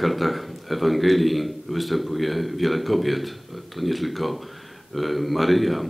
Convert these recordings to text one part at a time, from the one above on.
kartach Ewangelii występuje wiele kobiet. To nie tylko e, Maryja,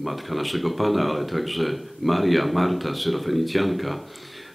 matka naszego Pana, ale także Maria, Marta, Syrofenicjanka,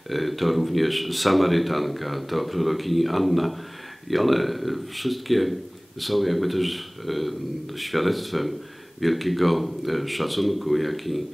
e, to również Samarytanka, to prorokini Anna. I one wszystkie są jakby też e, świadectwem wielkiego szacunku, jaki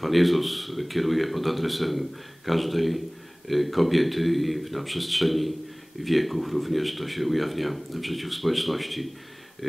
Pan Jezus kieruje pod adresem każdej kobiety i na przestrzeni wieków również to się ujawnia w życiu społeczności, e,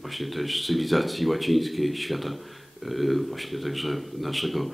właśnie też cywilizacji łacińskiej, świata e, właśnie także naszego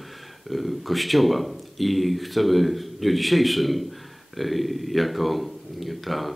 e, Kościoła. I chcemy w dniu dzisiejszym jako ta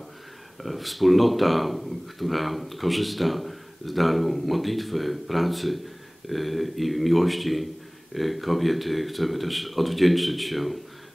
e, wspólnota, która korzysta z daru modlitwy, pracy y, i miłości y, kobiety. Chcemy też odwdzięczyć się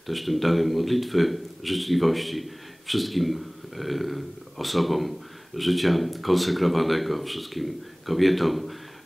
też tym darem modlitwy, życzliwości wszystkim y, osobom życia konsekrowanego, wszystkim kobietom,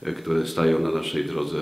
y, które stają na naszej drodze.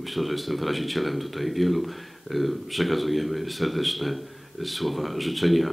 Myślę, że jestem wyrazicielem tutaj wielu. Y, Przekazujemy serdeczne słowa życzenia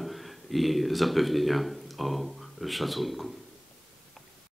i zapewnienia o szacunku.